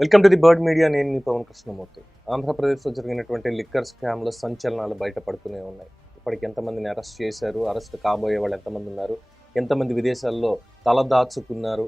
Welcome to the Bird Media నేను మీ పవన్ కృష్ణమూర్తి. ఆంధ్రప్రదేశ్లో జరిగినటువంటి లిక్కర్ స్కామ్లో సంచలనాలు బయటపడుతూనే ఉన్నాయి. ఇప్పటికి ఎంతమందిని అరెస్ట్ చేశారు అరెస్ట్ కాబోయే వాళ్ళు ఎంతమంది ఉన్నారు ఎంతమంది విదేశాల్లో తల దాచుకున్నారు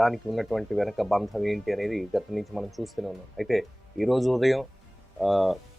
దానికి ఉన్నటువంటి వెనక బంధం ఏంటి అనేది గత నుంచి మనం చూస్తూనే ఉన్నాం. అయితే ఈరోజు ఉదయం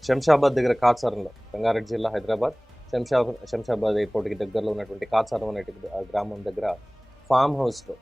శంషాబాద్ దగ్గర కాచారంలో రంగారెడ్డి జిల్లా హైదరాబాద్ శంషాబాద్ శంషాబాద్ ఎయిర్పోర్ట్కి దగ్గరలో ఉన్నటువంటి కాచారం అనే గ్రామం దగ్గర ఫామ్ హౌస్లో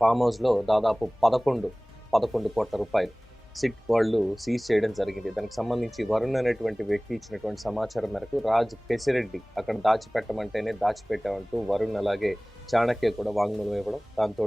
ఫామ్ హౌస్లో దాదాపు పదకొండు పదకొండు కోట్ల రూపాయలు. సిట్ వాళ్ళు సీజ్ చేయడం జరిగింది. దానికి సంబంధించి వరుణ్ అనేటువంటి వ్యక్తి ఇచ్చినటువంటి సమాచారం మేరకు రాజ్ పెసిరెడ్డి అక్కడ దాచిపెట్టమంటేనే దాచిపెట్టామంటూ వరుణ్ అలాగే చాణక్య కూడా వాంగ్మూలం ఇవ్వడం దాంతో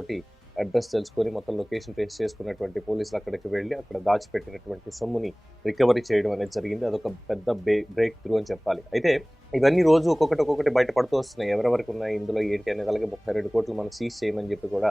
అడ్రస్ తెలుసుకొని మొత్తం లొకేషన్ ట్రేస్ చేసుకున్నటువంటి పోలీసులు అక్కడికి వెళ్ళి అక్కడ దాచిపెట్టినటువంటి సొమ్ముని రికవరీ చేయడం అనేది జరిగింది. అదొక పెద్ద బ్రేక్ త్రూ అని చెప్పాలి. అయితే ఇవన్నీ రోజు ఒక్కొక్కటి ఒక్కొక్కటి బయటపడుతూ వస్తున్నాయి. ఎవరెవరికి ఉన్నాయి ఇందులో ఏంటి అనేది అలాగే ముప్పై రెండు కోట్లు మనం సీజ్ చేయమని చెప్పి కూడా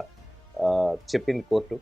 చెప్పింది కోర్టు.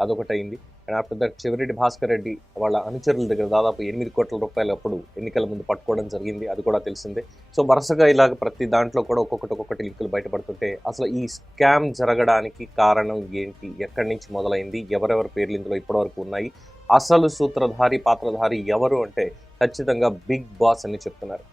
అదొకటి అయింది and after that Chevireddy Bhaskar Reddy వాళ్ళ అనుచరుల దగ్గర దాదాపు ఎనిమిది కోట్ల రూపాయలు అప్పుడు ఎన్నికల ముందు పట్టుకోవడం జరిగింది. అది కూడా తెలిసిందే. సో వరుసగా ఇలాగ ప్రతి దాంట్లో కూడా ఒక్కొక్కటి ఒక్కొక్కటి లింకులు బయటపడుతుంటే అసలు ఈ స్కామ్ జరగడానికి కారణం ఏంటి? ఎక్కడి నుంచి మొదలైంది? ఎవరెవరి పేర్లు ఇందులో ఇప్పటివరకు ఉన్నాయి? అసలు సూత్రధారి పాత్రధారి ఎవరు అంటే ఖచ్చితంగా బిగ్ బాస్ అని చెప్తున్నారు.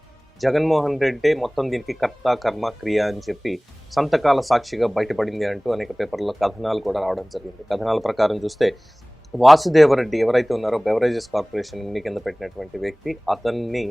జగన్మోహన్ రెడ్డి మొత్తం దీనికి కర్త కర్మ క్రియ అని చెప్పి సంతకాల సాక్షిగా బయటపడింది అంటూ అనేక పేపర్లో కథనాలు కూడా రావడం జరిగింది. కథనాల ప్రకారం చూస్తే వాసుదేవరెడ్డి ఎవరైతే ఉన్నారో బెవరేజెస్ కార్పొరేషన్ ఎన్ని కింద పెట్టినటువంటి వ్యక్తి అతన్ని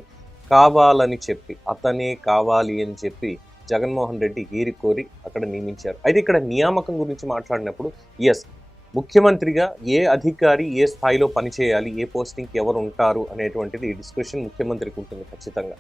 కావాలని చెప్పి అతనే కావాలి అని చెప్పి జగన్మోహన్ రెడ్డి ఏరి కోరి అక్కడ నియమించారు. అయితే ఇక్కడ నియామకం గురించి మాట్లాడినప్పుడు ఎస్ ముఖ్యమంత్రిగా ఏ అధికారి ఏ స్థాయిలో పనిచేయాలి ఏ పోస్టింగ్కి ఎవరు ఉంటారు అనేటువంటిది డిస్కషన్ ముఖ్యమంత్రికి ఉంటుంది ఖచ్చితంగా.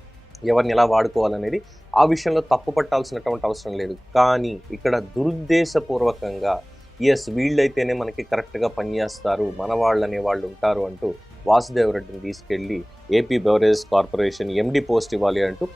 ఎవరిని ఎలా వాడుకోవాలనేది ఆ విషయంలో తప్పు పట్టాల్సినటువంటి అవసరం లేదు. కానీ ఇక్కడ దురుద్దేశపూర్వకంగా ఎస్ వీళ్ళైతేనే మనకి కరెక్ట్గా పనిచేస్తారు మన వాళ్ళు అనే వాళ్ళు ఉంటారు అంటూ వాసుదేవ్ రెడ్డిని తీసుకెళ్ళి AP beverage corporation MD post ఇవ్వాలి అంటూ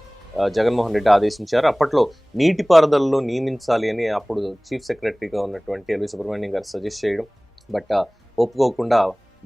జగన్మోహన్ రెడ్డి ఆదేశించారు. అప్పట్లో నీటిపారుదలలో నియమించాలి అని అప్పుడు చీఫ్ సెక్రటరీగా ఉన్నటువంటి ఎల్వి సుబ్రహ్మణ్యం గారు సజెస్ట్ చేయడం బట్ ఒప్పుకోకుండా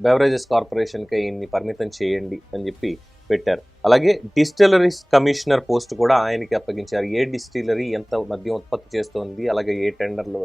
బెవరేజెస్ కార్పొరేషన్కే ఈయన్ని పరిమితం చేయండి అని చెప్పి పెట్టారు. అలాగే డిస్టిలరీస్ కమిషనర్ పోస్ట్ కూడా ఆయనకి అప్పగించారు. ఏ డిస్టిలరీ ఎంత మద్యం ఉత్పత్తి చేస్తోంది అలాగే ఏ టెండర్లు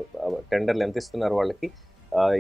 టెండర్లు ఎంత ఇస్తున్నారు వాళ్ళకి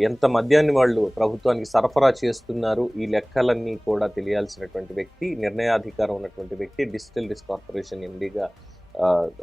ఎంత మద్యాన్ని వాళ్ళు ప్రభుత్వానికి సరఫరా చేస్తున్నారు ఈ లెక్కలన్నీ కూడా తెలియాల్సినటువంటి వ్యక్తి నిర్ణయాధికారం ఉన్నటువంటి వ్యక్తి డిస్టిలరీస్ కార్పొరేషన్ ఎండీగా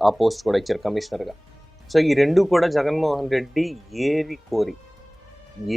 ఆ పోస్ట్ కూడా ఇచ్చారు కమిషనర్గా సో ఈ రెండు కూడా జగన్మోహన్ రెడ్డి ఏరి కోరి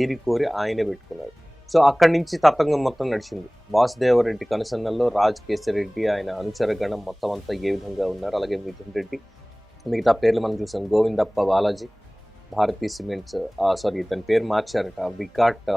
ఏరి కోరి ఆయనే పెట్టుకున్నాడు. సో అక్కడి నుంచి తతంగం మొత్తం నడిచింది. వాసుదేవరెడ్డి కనుసన్నల్లో రాజ్ రెడ్డి ఆయన అనుచరగణం మొత్తం అంతా ఏ విధంగా ఉన్నారు? అలాగే మిథున్ రెడ్డి మిగతా పేర్లు మనం చూసాం. గోవిందప్ప బాలాజీ భారతీ సిమెంట్స్ సారీ తన పేరు మార్చారట వికాట్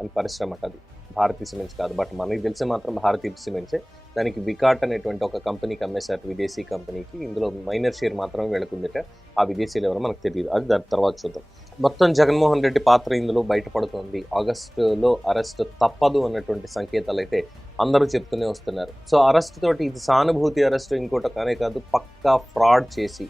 అని పరిశ్రమ అది. భారతీ సిమెంట్స్ కాదు బట్ మనకి తెలిసి మాత్రం భారతీ సిమెంట్సే. దానికి వికాట్ అనేటువంటి ఒక కంపెనీకి అమ్మేశారు విదేశీ కంపెనీకి ఇందులో మైనర్ షేర్ మాత్రమే వెళ్ళకుందిట ఆ విదేశీలు ఎవరో మనకు తెలియదు అది దాని తర్వాత చూద్దాం. మొత్తం జగన్మోహన్ రెడ్డి పాత్ర ఇందులో బయటపడుతోంది. ఆగస్టులో అరెస్ట్ తప్పదు అన్నటువంటి సంకేతాలు అయితే అందరూ చెప్తూనే వస్తున్నారు. సో అరెస్ట్ తోటి ఇది సానుభూతి అరెస్ట్ ఇంకోటి కానే కాదు పక్కా ఫ్రాడ్ చేసి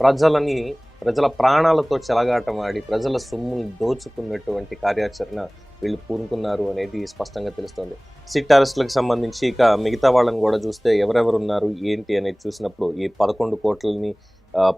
ప్రజలని ప్రజల ప్రాణాలతో చెలగాటం ఆడి ప్రజల సొమ్మును దోచుకున్నటువంటి కార్యాచరణ వీళ్ళు పూనుకున్నారు అనేది స్పష్టంగా తెలుస్తోంది. సిట్ అరెస్టులకు సంబంధించి ఇక మిగతా వాళ్ళని కూడా చూస్తే ఎవరెవరు ఉన్నారు ఏంటి అనేది చూసినప్పుడు ఈ పదకొండు కోట్లని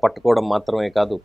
పట్టుకోవడం మాత్రమే కాదు.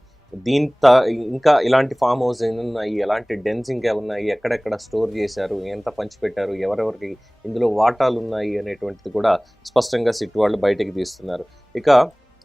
దీంత ఇంకా ఇలాంటి ఫామ్ హౌస్ ఉన్నాయి ఎలాంటి డెన్స్ ఇంకా ఉన్నాయి? ఎక్కడెక్కడ స్టోర్ చేశారు? ఎంత పంచిపెట్టారు ఎవరెవరికి ఇందులో వాటాలు ఉన్నాయి? అనేటువంటిది కూడా స్పష్టంగా సిట్ వాళ్ళు బయటకు తీస్తున్నారు. ఇక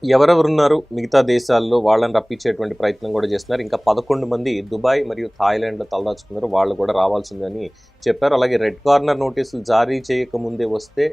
ఎవరెవరున్నారు? మిగతా దేశాల్లో వాళ్ళని రప్పించేటువంటి ప్రయత్నం కూడా చేస్తున్నారు. ఇంకా పదకొండు మంది దుబాయ్ మరియు థాయిలాండ్లో తలదాచుకున్నారు. వాళ్ళు కూడా రావాల్సిందని చెప్పారు. అలాగే రెడ్ కార్నర్ నోటీసులు జారీ చేయక ముందే వస్తే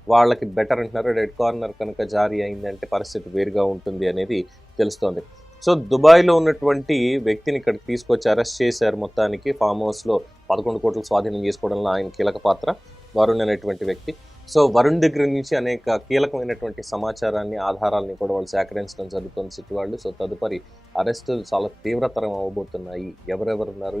వాళ్ళకి బెటర్ అంటున్నారు. రెడ్ కార్నర్ కనుక జారీ అయిందంటే పరిస్థితి వేరుగా ఉంటుంది అనేది తెలుస్తోంది. సో దుబాయ్లో ఉన్నటువంటి వ్యక్తిని ఇక్కడికి తీసుకొచ్చి అరెస్ట్ చేశారు మొత్తానికి. ఫామ్ హౌస్లో పదకొండు కోట్లు స్వాధీనం చేసుకోవడంలో ఆయన కీలక పాత్ర వరుణ్ అనేటువంటి వ్యక్తి. సో వరుణ్ దగ్గర నుంచి అనేక కీలకమైనటువంటి సమాచారాన్ని ఆధారాలని కూడా వాళ్ళు సేకరించడం జరుగుతుంది సిటీ వాళ్ళు. సో తదుపరి అరెస్టులు చాలా తీవ్రతరం అవ్వబోతున్నాయి ఎవరెవరు ఉన్నారు?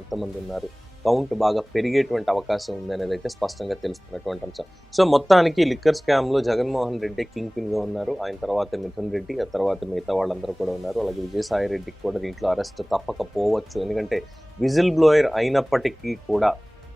ఎంతమంది ఉన్నారు? కౌంట్ బాగా పెరిగేటువంటి అవకాశం ఉంది అనేది అయితే స్పష్టంగా తెలుస్తున్నటువంటి అంశం. సో మొత్తానికి లిక్కర్ స్కామ్లో జగన్మోహన్ రెడ్డి కింగ్ పిన్గా ఉన్నారు. ఆయన తర్వాత మిథున్ రెడ్డి ఆ తర్వాత మిగతా వాళ్ళందరూ కూడా ఉన్నారు. అలాగే విజయసాయి రెడ్డికి కూడా దీంట్లో అరెస్ట్ తప్పకపోవచ్చు ఎందుకంటే విజిల్ బ్లోయర్ అయినప్పటికీ కూడా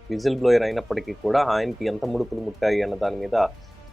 విజిల్ బ్లోయర్ అయినప్పటికీ కూడా ఆయనకి ఎంత ముడుపులు ముట్టాయి అన్న దాని మీద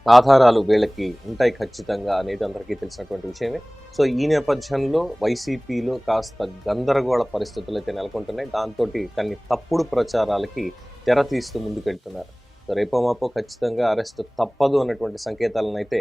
ఆధారాలు వీళ్ళకి ఉంటాయి ఖచ్చితంగా అనేది అందరికీ తెలిసినటువంటి విషయమే. సో ఈ నేపథ్యంలో వైసీపీలో కాస్త గందరగోళ పరిస్థితులు అయితే నెలకొంటున్నాయి. దాంతో కొన్ని తప్పుడు ప్రచారాలకి తెర తీస్తూ ముందుకెళ్తున్నారు. సో రేపో మాపో ఖచ్చితంగా అరెస్ట్ తప్పదు అన్నటువంటి సంకేతాలను అయితే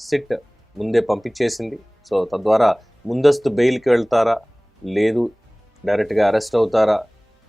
సిట్ ముందే పంపించేసింది. సో తద్వారా ముందస్తు బెయిల్కి వెళ్తారా? లేదు డైరెక్ట్గా అరెస్ట్ అవుతారా?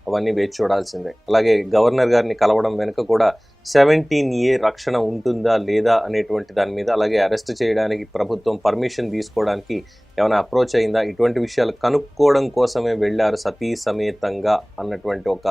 అవన్నీ వేచి చూడాల్సిందే. అలాగే గవర్నర్ గారిని కలవడం వెనుక కూడా సెవెంటీన్ ఏ రక్షణ ఉంటుందా లేదా అనేటువంటి దాని మీద అలాగే అరెస్ట్ చేయడానికి ప్రభుత్వం పర్మిషన్ తీసుకోవడానికి ఏమైనా అప్రోచ్ అయిందా? ఇటువంటి విషయాలు కనుక్కోవడం కోసమే వెళ్ళారు సతీ సమేతంగా అన్నటువంటి ఒక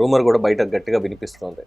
రూమర్ కూడా బయట గట్టిగా వినిపిస్తోంది.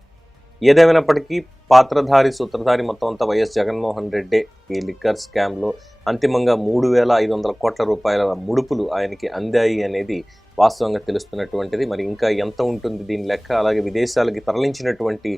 ఏదేమైనప్పటికీ పాత్రధారి సూత్రధారి మొత్తం అంతా వైఎస్ జగన్మోహన్ రెడ్డి ఈ లిక్కర్ స్కామ్లో అంతిమంగా మూడు వేల ఐదు వందల కోట్ల రూపాయల ముడుపులు ఆయనకి అందాయి అనేది వాస్తవంగా తెలుస్తున్నటువంటిది. మరి ఇంకా ఎంత ఉంటుంది దీని లెక్క? అలాగే విదేశాలకి తరలించినటువంటి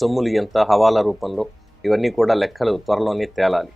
సొమ్ములు ఎంత? హవాలా రూపంలో ఇవన్నీ కూడా లెక్కలు త్వరలోనే తేలాలి.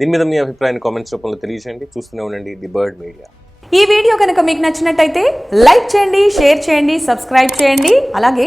దీని మీద మీ అభిప్రాయాన్ని కామెంట్స్ రూపంలో తెలియజేయండి. చూస్తూనే ఉండండి ది బర్డ్ మీడియా. ఈ వీడియో కనుక మీకు నచ్చినట్టయితే లైక్ చేయండి షేర్ చేయండి సబ్స్క్రైబ్ చేయండి. అలాగే